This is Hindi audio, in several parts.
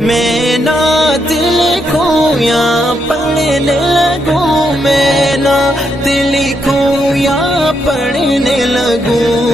मैं दिल लिखूं या पढ़ने लगू, मैं नात लिखूं या पढ़ने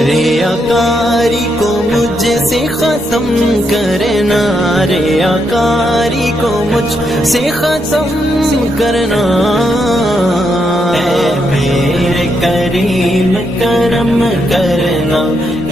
रे आकारी को मुझसे खत्म करना रियाकारी को मुझसे खत्म करना। मेरे करीम करम करना,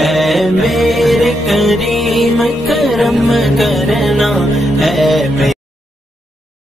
ऐ मेरे करीम करम करना।